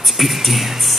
It's Beat Dance.